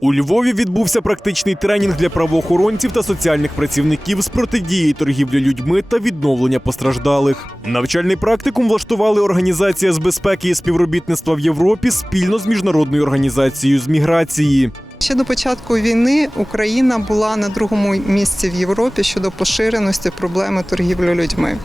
У Львові відбувся практичний тренінг для правоохоронців та соціальних працівників з протидії торгівлі людьми та відновлення постраждалих. Навчальний практикум влаштували Організація з безпеки і співробітництва в Європі спільно з міжнародною організацією з міграції. Ще до початку війни Україна була на другому місці в Європі щодо поширеності проблеми торгівлі людьми.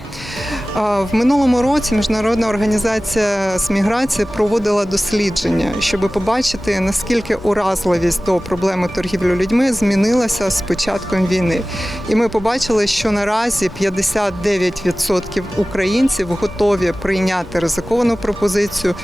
В минулому році міжнародна організація з міграції проводила дослідження, щоб побачити наскільки уразливість до проблеми торгівлі людьми змінилася з початком війни. І ми побачили, що наразі 59% українців готові прийняти ризиковану пропозицію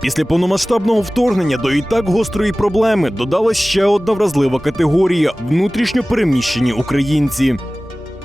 Після повномасштабного вторгнення до і так гострої проблеми додалась ще одна вразлива категорія внутрішньо переміщені українці.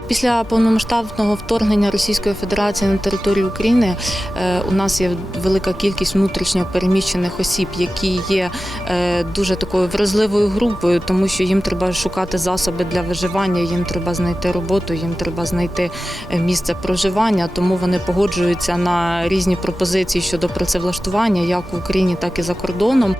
Після повномасштабного вторгнення Російської Федерації на територію України е, у нас є велика кількість внутрішньо переміщених осіб, які є е, дуже такою вразливою групою, тому що їм треба шукати засоби для виживання, їм треба знайти роботу, їм треба знайти е, місце проживання. Тому вони погоджуються на різні пропозиції щодо працевлаштування, як в Україні, так і за кордоном.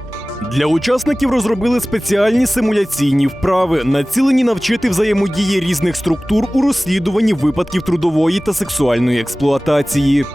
Для учасників розробили спеціальні симуляційні вправи, націлені навчити взаємодії різних структур у розслідуванні випадків трудової та сексуальної експлуатації.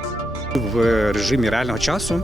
в режимі реального часу.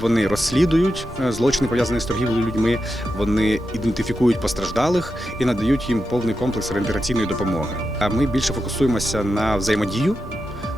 Вони розслідують е, злочини пов'язані з торгівлею людьми, вони ідентифікують постраждалих і надають їм повний комплекс реінтеграційної допомоги. А ми більше фокусуємося на взаємодію,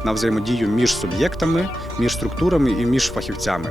на взаємодію між суб'єктами, між структурами і між фахівцями.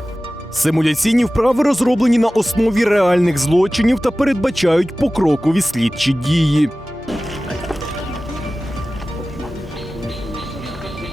Симуляційні вправи розроблені на основі реальних злочинів та передбачають покрокові слідчі дії.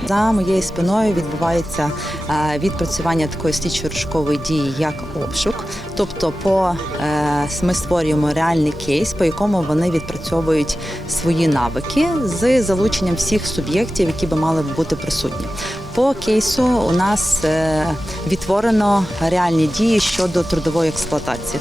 За моєю спиною відбувається е, відпрацювання такої слідчо-розшукової дії, як обшук. Тобто, по е, ми створюємо реальний кейс, по якому вони відпрацьовують свої навики з залученням всіх суб'єктів, які би мали бути присутні. По кейсу у нас е, відтворено реальні дії щодо трудової експлуатації.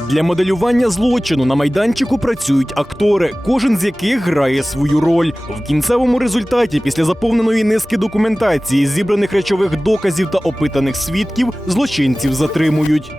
Для моделювання злочину на майданчику працюють актори, кожен з яких грає свою роль. В кінцевому результаті, після заповненої низки документації, зібраних речових доказів та опитаних свідків, злочинців затримують.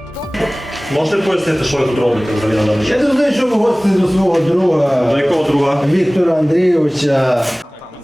Можете пояснити, що ви тут робите взагалі на даний час? Я тут зайшов в гості до свого друга До якого друга? Віктора Андрійовича.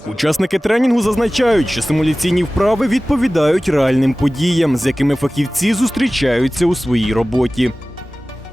Учасники тренінгу зазначають, що симуляційні вправи відповідають реальним подіям, з якими фахівці зустрічаються у своїй роботі.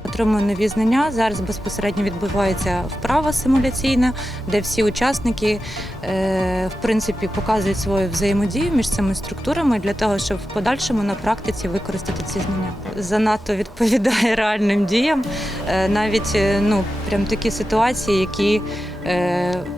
Отримую нові знання. Зараз безпосередньо відбувається вправа симуляційна, де всі учасники е, в принципі показують свою взаємодію між цими структурами для того, щоб в подальшому на практиці використати ці знання. Занадто відповідає реальним діям. Е, навіть е, ну прям такі ситуації, які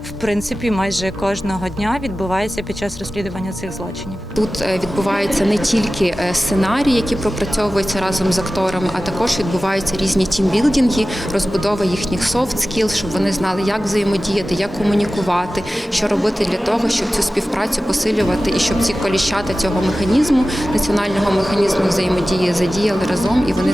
в принципі майже кожного дня відбуваються під час розслідування цих злочинів. Тут е, відбуваються не тільки е, сценарії, які пропрацьовуються разом з акторами, а також відбуваються різні тімбілдинги, розбудова їхніх софт skills, щоб вони знали, як взаємодіяти, як комунікувати, що робити для того, щоб цю співпрацю посилювати і щоб ці коліщата цього механізму, національного механізму взаємодії задіяли разом і вони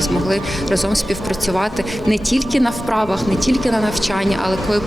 змогли разом співпрацювати не тільки на вправах, не тільки на навчанні, але коли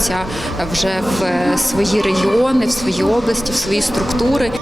повертаються вже в е, свої регіони, в свої області, в свої структури.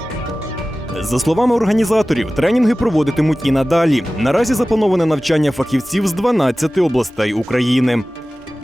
За словами організаторів, тренінги проводитимуть і надалі. Наразі заплановане навчання фахівців з 12 областей України.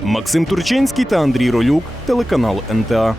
Максим Турчинський та Андрій Ролюк, телеканал НТА.